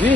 जी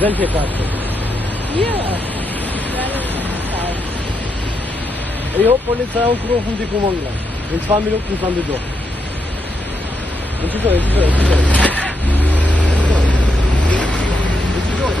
जल के पास Eu polnit să iau un crum de cum ăla. În 5 minute cum s-am de două. În ce două, în ce două, în ce două. În ce două.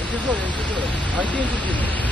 În ce două, în ce două. Hai să-i întâlnim.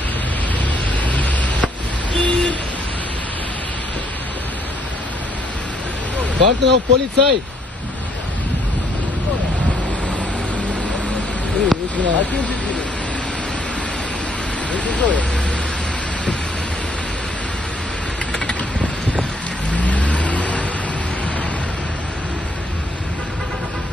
Und sie so.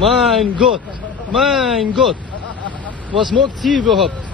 Mein Gott, mein Gott. Was macht sie überhaupt?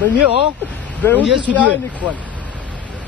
Bei mir auch. Bei Und uns ist zu die dir. eine gefahren.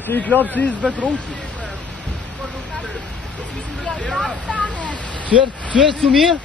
Sie, ich glaube, sie ist betrunken. Ja, ich darf da nicht. Zuerst, zuerst zu mir?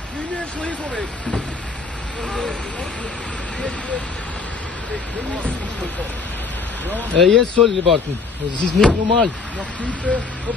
Äh, jetzt soll ich warten. Das ist nicht normal.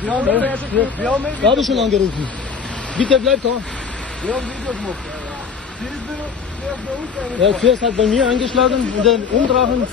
Da habe ich schon angerufen. Bitte bleib da. wir haben Video gemacht. Sie ist bei- sie ist uns Ja, zuerst hat bei mir eingeschlagen und dann umdrachen.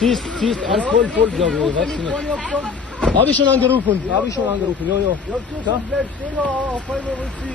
Sie ist, sie ist alkoholvoll, glaube ich. Weiß ich nicht. Habe ich schon angerufen. Habe ich schon angerufen. Jo, jo. Ja, sie bleibt stehen, auf einmal wird sie,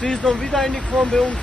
sie ist dann wieder reingefahren bei uns.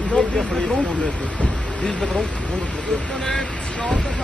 Ich glaube, die ist betrunken. Die ist betrunken, 100 Prozent.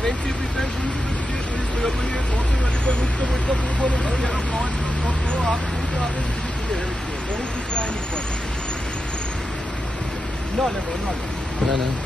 Wenn Sie sich dann schon über die Tür schließen, hört man jetzt trotzdem, weil die Verrückte wollte da hochfahren und der auf 90 und auf so ab und da hat er sich nicht gehört. Bei uns ist sie reingefahren. Nein, aber nein. Nein, nein.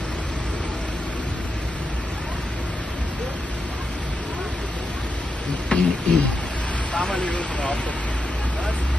Damalige Verhaftung.